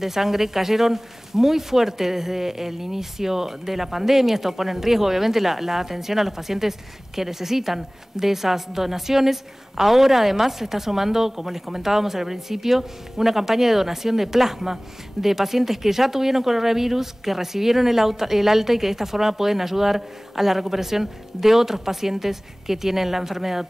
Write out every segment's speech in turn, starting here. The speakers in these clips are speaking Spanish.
de sangre cayeron muy fuerte desde el inicio de la pandemia. Esto pone en riesgo, obviamente, la, atención a los pacientes que necesitan de esas donaciones. Ahora, además, se está sumando, como les comentábamos al principio, una campaña de donación de plasma de pacientes que ya tuvieron coronavirus, que recibieron el, alta y que de esta forma pueden ayudar a la recuperación de otros pacientes que tienen la enfermedad.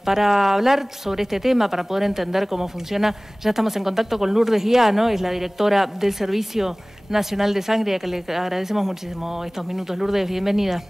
Para hablar sobre este tema, para poder entender cómo funciona, ya estamos en contacto con Lourdes Guiano, es la directora del Servicio Nacional de Sangre, a que le agradecemos muchísimo estos minutos. Lourdes, bienvenida.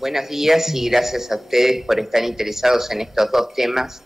Buenos días y gracias a ustedes por estar interesados en estos dos temas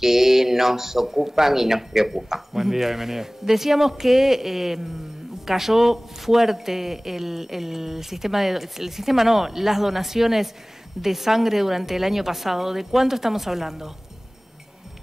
que nos ocupan y nos preocupan. Buen día, bienvenida. Decíamos que em, cayó fuerte el, sistema de, el sistema no, las donaciones de sangre durante el año pasado. ¿De cuánto estamos hablando?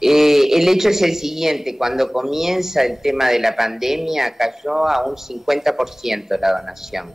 Eh, el hecho es el siguiente, cuando comienza el tema de la pandemia cayó a un 50% la donación.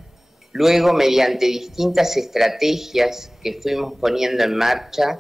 Luego, mediante distintas estrategias que fuimos poniendo en marcha,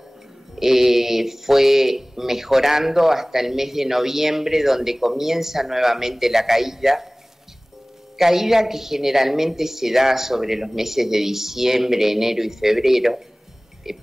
eh, fue mejorando hasta el mes de noviembre, donde comienza nuevamente la caída. Caída que generalmente se da sobre los meses de diciembre, enero y febrero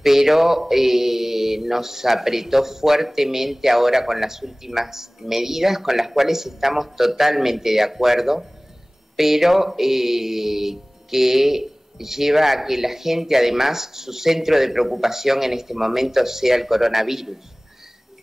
pero eh, nos apretó fuertemente ahora con las últimas medidas con las cuales estamos totalmente de acuerdo, pero eh, que lleva a que la gente además su centro de preocupación en este momento sea el coronavirus.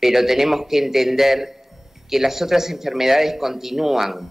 Pero tenemos que entender que las otras enfermedades continúan.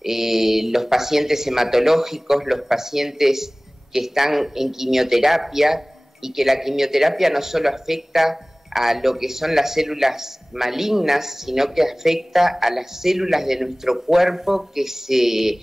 Eh, los pacientes hematológicos, los pacientes que están en quimioterapia, y que la quimioterapia no solo afecta a lo que son las células malignas, sino que afecta a las células de nuestro cuerpo que se,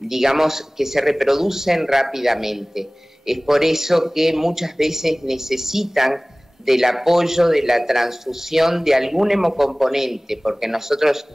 digamos, que se reproducen rápidamente. Es por eso que muchas veces necesitan del apoyo, de la transfusión de algún hemocomponente, porque nosotros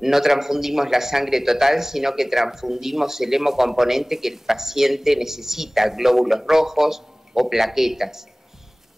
no transfundimos la sangre total, sino que transfundimos el hemocomponente que el paciente necesita, glóbulos rojos, o plaquetas.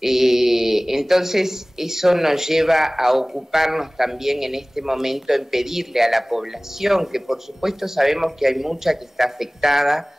Eh, entonces, eso nos lleva a ocuparnos también en este momento en pedirle a la población, que por supuesto sabemos que hay mucha que está afectada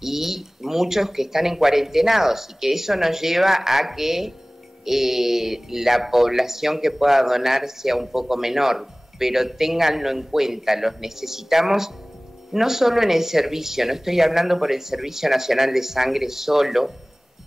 y muchos que están en cuarentenados, y que eso nos lleva a que eh, la población que pueda donar sea un poco menor, pero ténganlo en cuenta, los necesitamos no solo en el servicio, no estoy hablando por el Servicio Nacional de Sangre solo,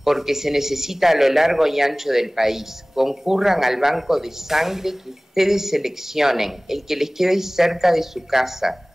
porque se necesita a lo largo y ancho del país. Concurran al banco de sangre que ustedes seleccionen, el que les quede cerca de su casa.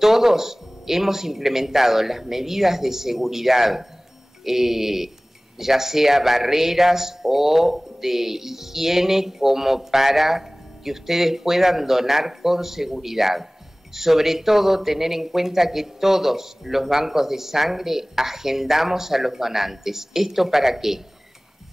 Todos hemos implementado las medidas de seguridad, eh, ya sea barreras o de higiene, como para que ustedes puedan donar con seguridad sobre todo tener en cuenta que todos los bancos de sangre agendamos a los donantes. ¿Esto para qué?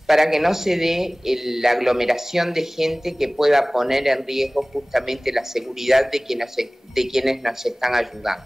Para que no se dé la aglomeración de gente que pueda poner en riesgo justamente la seguridad de quienes, nos están ayudando.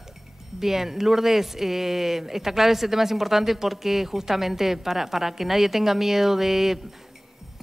Bien, Lourdes, eh, está claro ese tema es importante porque justamente para, para que nadie tenga miedo de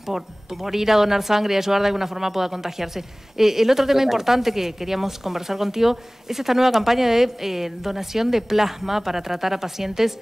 por, ir a donar sangre y ayudar de alguna forma pueda contagiarse. Eh, el otro tema importante que queríamos conversar contigo es esta nueva campaña de eh, donación de plasma para tratar a pacientes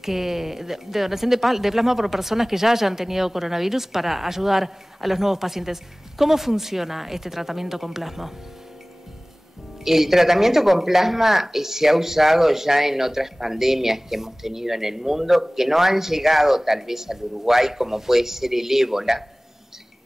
que, de, donación de, de, plasma por personas que ya hayan tenido coronavirus para ayudar a los nuevos pacientes. ¿Cómo funciona este tratamiento con plasma? El tratamiento con plasma eh, se ha usado ya en otras pandemias que hemos tenido en el mundo, que no han llegado tal vez al Uruguay, como puede ser el ébola.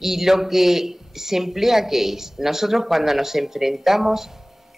Y lo que se emplea, ¿qué es? Nosotros cuando nos enfrentamos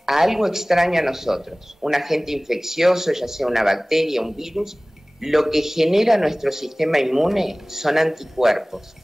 a algo extraño a nosotros, un agente infeccioso, ya sea una bacteria, un virus, lo que genera nuestro sistema inmune son anticuerpos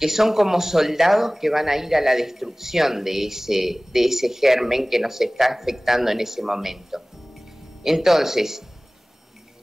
que son como soldados que van a ir a la destrucción de ese, de ese germen que nos está afectando en ese momento. Entonces,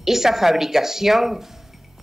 esa fabricación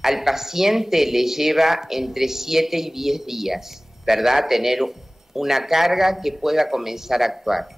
al paciente le lleva entre 7 y 10 días, ¿verdad? Tener una carga que pueda comenzar a actuar.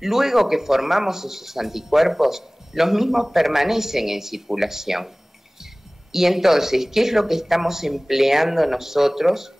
Luego que formamos esos anticuerpos, los mismos permanecen en circulación. Y entonces, ¿qué es lo que estamos empleando nosotros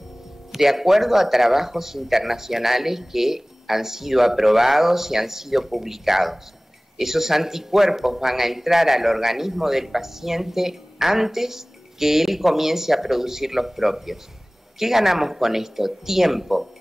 de acuerdo a trabajos internacionales que han sido aprobados y han sido publicados. Esos anticuerpos van a entrar al organismo del paciente antes que él comience a producir los propios. ¿Qué ganamos con esto? Tiempo.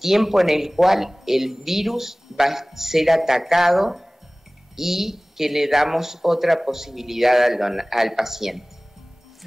Tiempo en el cual el virus va a ser atacado y que le damos otra posibilidad al, paciente.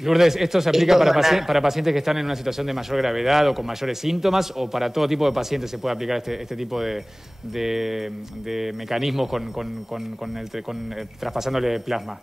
Lourdes, ¿esto se aplica para, pacientes que están en una situación de mayor gravedad o con mayores síntomas o para todo tipo de pacientes se puede aplicar este, este tipo de, mecanismos con, eh, traspasándole plasma?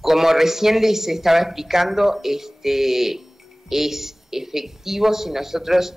Como recién les estaba explicando, este, es efectivo si nosotros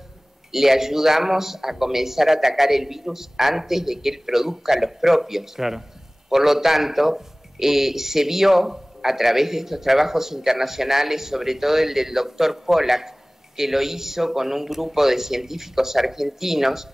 le ayudamos a comenzar a atacar el virus antes de que él produzca los propios. Claro. Por lo tanto, eh, se vio a través de estos trabajos internacionales, sobre todo el del doctor Pollack, que lo hizo con un grupo de científicos argentinos,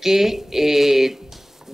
que, eh,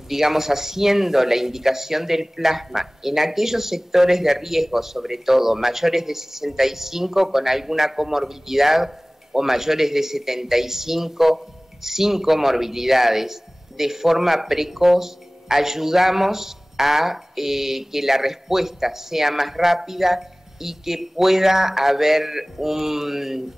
digamos, haciendo la indicación del plasma en aquellos sectores de riesgo, sobre todo mayores de 65 con alguna comorbilidad o mayores de 75 sin comorbilidades, de forma precoz, ayudamos a eh, que la respuesta sea más rápida y que pueda haber un,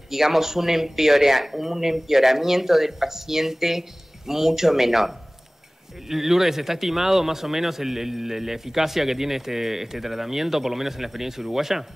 digamos, un, un empeoramiento del paciente mucho menor. Lourdes, ¿está estimado más o menos la eficacia que tiene este, este tratamiento, por lo menos en la experiencia uruguaya?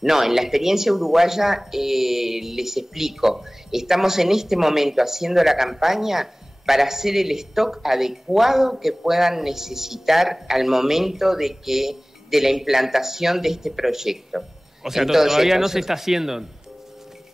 No, en la experiencia uruguaya eh, les explico, estamos en este momento haciendo la campaña para hacer el stock adecuado que puedan necesitar al momento de que de la implantación de este proyecto. O sea, todavía no se está haciendo.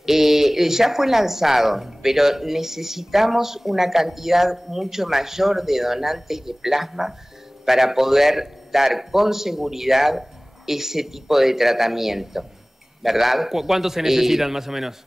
Eh, ya fue lanzado, pero necesitamos una cantidad mucho mayor de donantes de plasma para poder dar con seguridad ese tipo de tratamiento, ¿verdad? ¿Cuántos se necesitan eh, más o menos?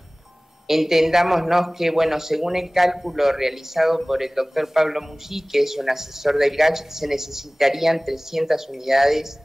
Entendámonos que, bueno, según el cálculo realizado por el doctor Pablo Mují, que es un asesor del GACH, se necesitarían 300 unidades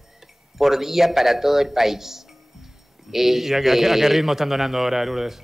por día para todo el país. ¿Y a, qué, este, ritmo están donando ahora, Lourdes?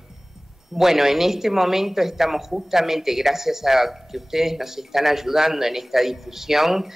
Bueno, en este momento estamos justamente, gracias a que ustedes nos están ayudando en esta difusión,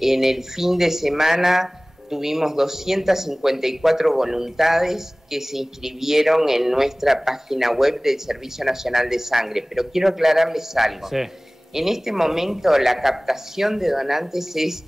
en el fin de semana tuvimos 254 voluntades que se inscribieron en nuestra página web del Servicio Nacional de Sangre. Pero quiero aclararles algo. En este momento la captación de donantes es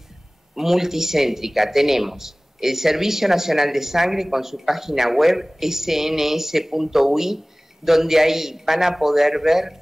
multicéntrica. Tenemos el Servicio Nacional de Sangre con su página web sns.ui, donde ahí van a poder ver,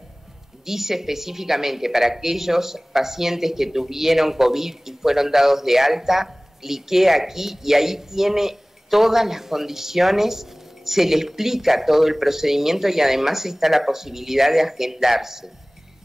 dice específicamente para aquellos pacientes que tuvieron COVID y fueron dados de alta, cliqué aquí y ahí tiene todas las condiciones, se le explica todo el procedimiento y además está la posibilidad de agendarse.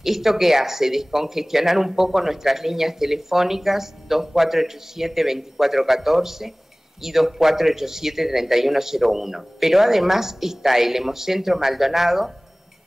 ¿Esto qué hace? Descongestionar un poco nuestras líneas telefónicas 2487-2414 y 2487-3101. Pero además está el Hemocentro Maldonado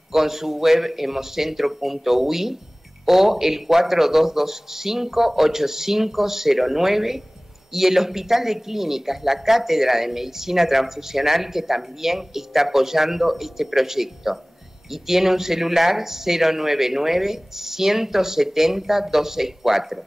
con su web hemocentro.ui o el 4225-8509 y el Hospital de Clínicas, la Cátedra de Medicina Transfusional, que también está apoyando este proyecto. Y tiene un celular 099-170-264.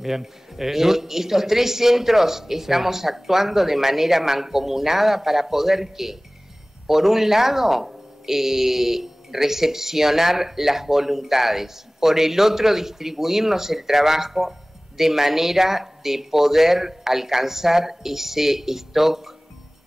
Bien. Eh, eh, estos tres centros estamos actuando de manera mancomunada para poder que, por un lado, eh, recepcionar las voluntades, por el otro, distribuirnos el trabajo de manera de poder alcanzar ese stock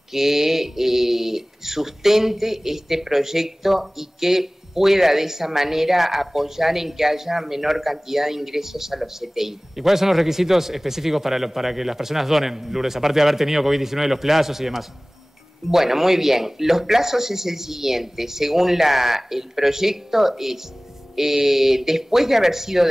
que eh, sustente este proyecto y que pueda de esa manera apoyar en que haya menor cantidad de ingresos a los CTI. ¿Y cuáles son los requisitos específicos para, para que las personas donen, Lourdes, aparte de haber tenido COVID-19, los plazos y demás? Bueno, muy bien. Los plazos es el siguiente. Según la, el proyecto es eh, después de haber sido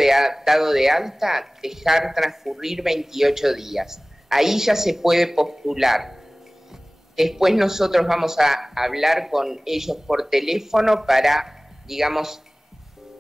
dado de alta, dejar transcurrir 28 días. Ahí ya se puede postular. Después nosotros vamos a hablar con ellos por teléfono para, digamos,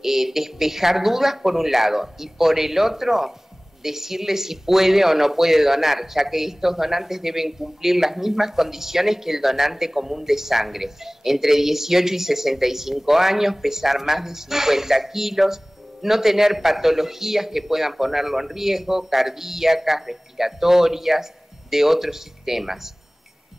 eh, despejar dudas por un lado y por el otro decirle si puede o no puede donar, ya que estos donantes deben cumplir las mismas condiciones que el donante común de sangre, entre 18 y 65 años, pesar más de 50 kilos, no tener patologías que puedan ponerlo en riesgo, cardíacas, respiratorias, de otros sistemas.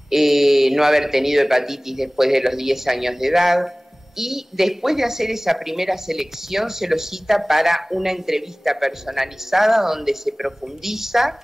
Eh, no haber tenido hepatitis después de los 10 años de edad y después de hacer esa primera selección se lo cita para una entrevista personalizada donde se profundiza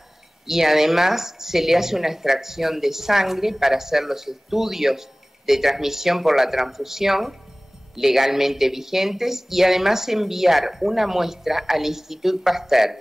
y además se le hace una extracción de sangre para hacer los estudios de transmisión por la transfusión legalmente vigentes y además enviar una muestra al Instituto Pasteur.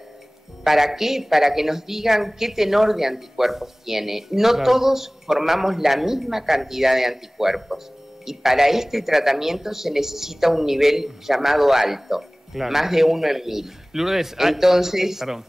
¿Para qué? Para que nos digan qué tenor de anticuerpos tiene. No todos formamos la misma cantidad de anticuerpos y para este tratamiento se necesita un nivel llamado alto, más de uno en mil. Lourdes, ah, entonces... Perdón.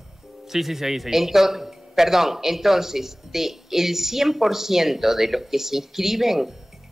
Sí, sí, sí, sí. Entonces, perdón, entonces, de el 100% de los que se inscriben,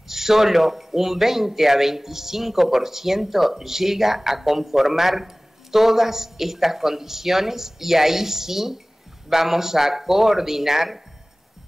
solo un 20 a 25% llega a conformar todas estas condiciones y ahí sí vamos a coordinar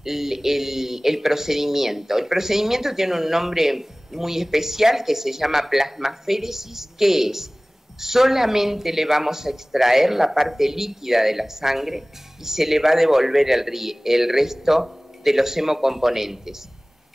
el, procedimiento. El procedimiento tiene un nombre muy especial que se llama plasmaféresis, que es solamente le vamos a extraer la parte líquida de la sangre y se le va a devolver el, el resto de los hemocomponentes.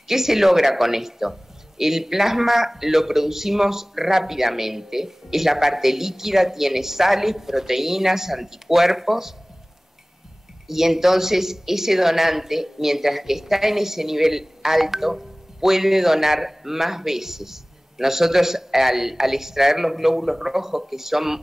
¿Qué se logra con esto? El plasma lo producimos rápidamente, es la parte líquida, tiene sales, proteínas, anticuerpos, y entonces ese donante, mientras que está en ese nivel alto, puede donar más veces. Nosotros al, extraer los glóbulos rojos, que son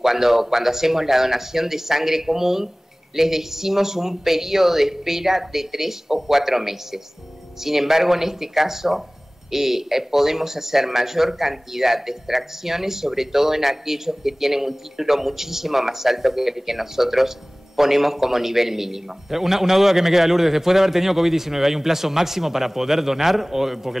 cuando, cuando hacemos la donación de sangre común, les decimos un periodo de espera de tres o cuatro meses. Sin embargo, en este caso eh, eh, podemos hacer mayor cantidad de extracciones, sobre todo en aquellos que tienen un título muchísimo más alto que el que nosotros ponemos como nivel mínimo. Eh, una, duda que me queda, Lourdes, después de haber tenido COVID-19, ¿hay un plazo máximo para poder donar o porque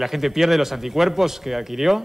la gente pierde los anticuerpos que adquirió?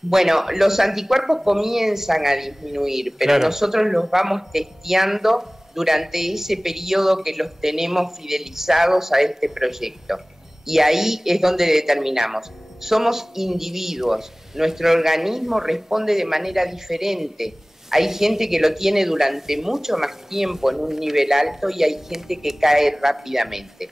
Bueno, los anticuerpos comienzan a disminuir, pero nosotros los vamos testeando durante ese periodo que los tenemos fidelizados a este proyecto. Y ahí es donde determinamos. Somos individuos, nuestro organismo responde de manera diferente. Hay gente que lo tiene durante mucho más tiempo en un nivel alto y hay gente que cae rápidamente.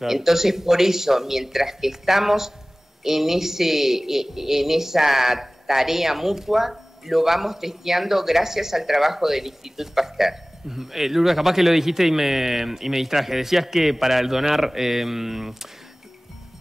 Entonces, por eso, mientras que estamos en, ese, e, en esa tarea mutua, lo vamos testeando gracias al trabajo del Instituto Pasteur. Eh, Lourdes, capaz que lo dijiste y me, y me distraje. Decías que para el donar em,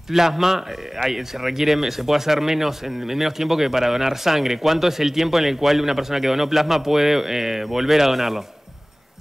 plasma eh, se requiere, se puede hacer menos en, menos tiempo que para donar sangre. ¿Cuánto es el tiempo en el cual una persona que donó plasma puede eh, volver a donarlo?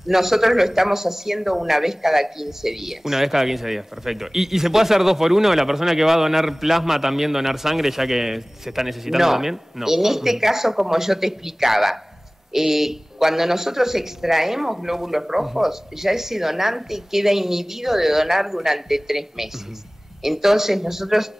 Nosotros lo estamos haciendo una vez cada 15 días. Una vez cada 15 días, perfecto. ¿Y, se puede hacer dos por uno? ¿La persona que va a donar plasma también donar sangre ya que se está necesitando también? No, en este caso, como yo te explicaba, eh, cuando nosotros extraemos glóbulos rojos, ya ese donante queda inhibido de donar durante tres meses. Entonces nosotros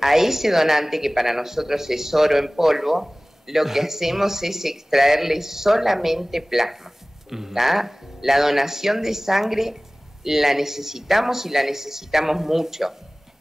a ese donante, que para nosotros es oro en polvo, lo que hacemos es extraerle solamente plasma. La donación de sangre la necesitamos y la necesitamos mucho.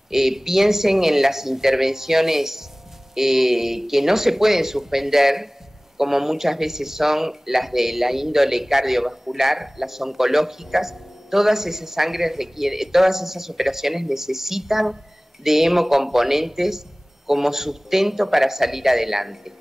Eh, piensen en las intervenciones eh, que no se pueden suspender, como muchas veces son las de la índole cardiovascular, las oncológicas, todas esas sangres requieren, todas esas operaciones necesitan de hemocomponentes como sustento para salir adelante.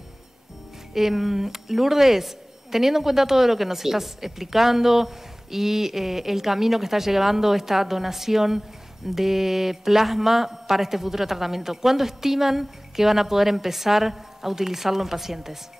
Em, Lourdes, teniendo en cuenta todo lo que nos estás explicando y eh, el camino que está llevando esta donación de plasma para este futuro tratamiento, ¿cuándo estiman que van a poder empezar a utilizarlo en pacientes?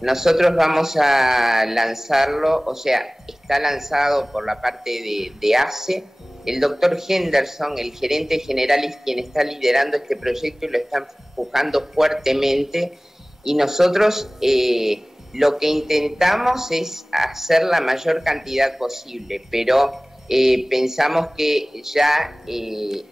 Nosotros vamos a lanzarlo, o sea, está lanzado por la parte de, ACE. El doctor Henderson, el gerente general, es quien está liderando este proyecto y lo está empujando fuertemente. Y nosotros eh, lo que intentamos es hacer la mayor cantidad posible, pero eh, pensamos que ya eh,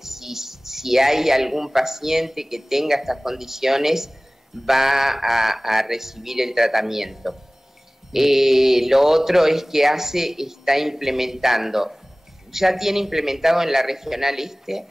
si hay algún paciente que tenga estas condiciones, va a, recibir el tratamiento. Eh, lo otro es que ACE está implementando, ya tiene implementado en la regional este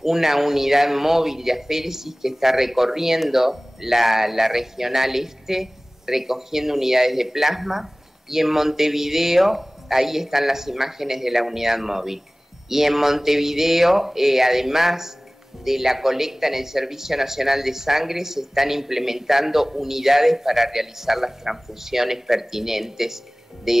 una unidad móvil de aféresis que está recorriendo la, regional este recogiendo unidades de plasma y en Montevideo, ahí están las imágenes de la unidad móvil. Y en Montevideo, eh, además de la colecta en el Servicio Nacional de Sangre, se están implementando unidades para realizar las transfusiones pertinentes de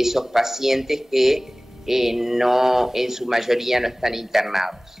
esos pacientes que eh, no, en su mayoría no están internados.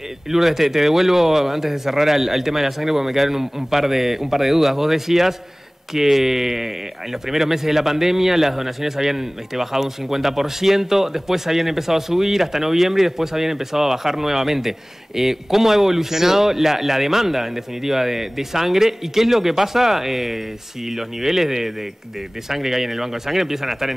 Eh, Lourdes, te, devuelvo antes de cerrar al, tema de la sangre porque me quedaron un, par de, un par de dudas. Vos decías que en los primeros meses de la pandemia las donaciones habían este, bajado un 50%, después habían empezado a subir hasta noviembre y después habían empezado a bajar nuevamente. Eh, ¿Cómo ha evolucionado la, demanda, en definitiva, de, sangre? ¿Y qué es lo que pasa eh, si los niveles de, sangre que hay en el banco de sangre empiezan a estar en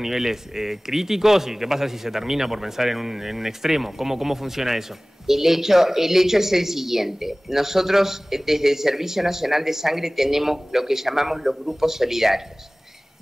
niveles eh, críticos? ¿Y qué pasa si se termina por pensar en un, extremo? ¿Cómo, ¿Cómo funciona eso? El hecho, el hecho es el siguiente. Nosotros desde el Servicio Nacional de Sangre tenemos lo que llamamos los grupos solidarios.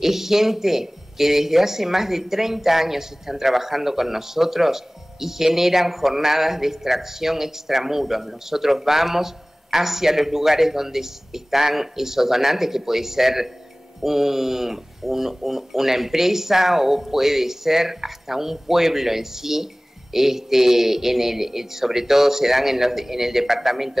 Es gente que desde hace más de 30 años están trabajando con nosotros y generan jornadas de extracción extramuros. Nosotros vamos hacia los lugares donde están esos donantes, que puede ser una empresa o puede ser hasta un pueblo en sí, este, en el, sobre todo se dan en, en el departamento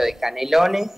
de Canelones,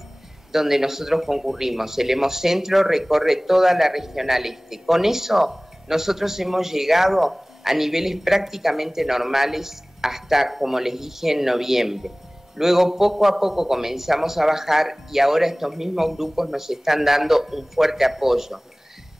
donde nosotros concurrimos. El Hemocentro recorre toda la regional este. Con eso nosotros hemos llegado a niveles prácticamente normales hasta, como les dije, en noviembre. Luego poco a poco comenzamos a bajar y ahora estos mismos grupos nos están dando un fuerte apoyo.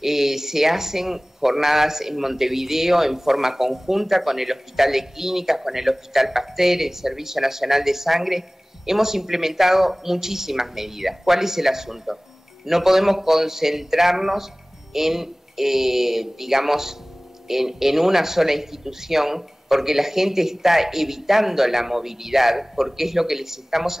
Eh, se hacen jornadas en Montevideo en forma conjunta con el Hospital de Clínicas, con el Hospital Pasteur, el Servicio Nacional de Sangre. Hemos implementado muchísimas medidas. ¿Cuál es el asunto? No podemos concentrarnos en, eh, digamos, en una sola institución porque la gente está evitando la movilidad, porque es lo que les estamos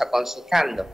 aconsejando.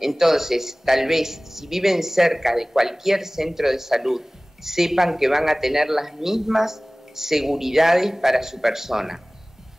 Entonces, tal vez si viven cerca de cualquier centro de salud sepan que van a tener las mismas seguridades para su persona.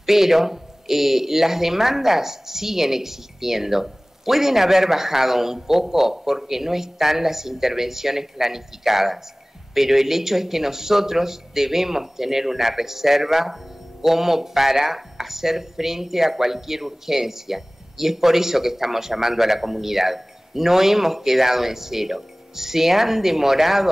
Pero eh, las demandas siguen existiendo. Pueden haber bajado un poco porque no están las intervenciones planificadas, pero el hecho es que nosotros debemos tener una reserva como para hacer frente a cualquier urgencia. Y es por eso que estamos llamando a la comunidad. No hemos quedado en cero se han demorado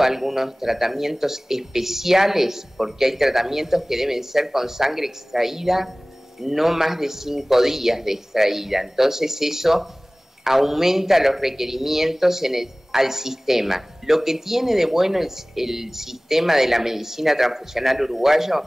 algunos tratamientos especiales, porque hay tratamientos que deben ser con sangre extraída, no más de cinco días de extraída. Entonces eso aumenta los requerimientos en el, al sistema. Lo que tiene de bueno el, el sistema de la medicina transfusional uruguayo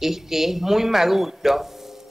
es que es muy maduro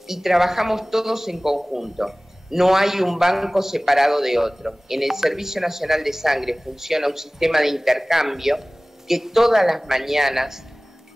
y trabajamos todos en conjunto no hay un banco separado de otro. En el Servicio Nacional de Sangre funciona un sistema de intercambio que todas las mañanas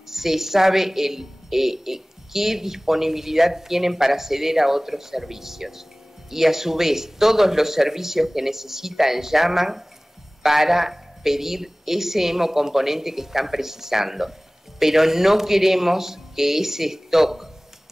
se sabe el, eh, eh, qué disponibilidad tienen para acceder a otros servicios. Y a su vez, todos los servicios que necesitan llaman para pedir ese hemocomponente que están precisando. Pero no queremos que ese stock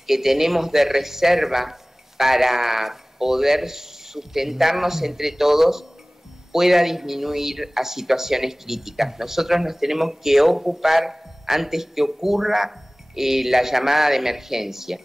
que tenemos de reserva para poder sustentarnos entre todos pueda disminuir a situaciones críticas. Nosotros nos tenemos que ocupar antes que ocurra eh, la llamada de emergencia.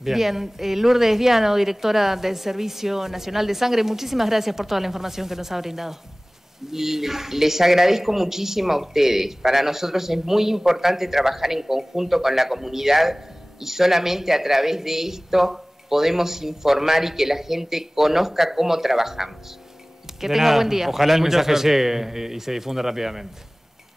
Bien, eh, Lourdes Viano, directora del Servicio Nacional de Sangre, muchísimas gracias por toda la información que nos ha brindado. Les agradezco muchísimo a ustedes. Para nosotros es muy importante trabajar en conjunto con la comunidad y solamente a través de esto podemos informar y que la gente conozca cómo trabajamos. Que tenga buen día. Ojalá el mensaje llegue y se difunda rápidamente.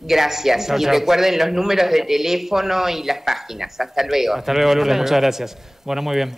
Gracias. y recuerden los números de teléfono y las páginas. Hasta luego. Hasta luego, Lourdes. Muchas gracias. Bueno, muy bien.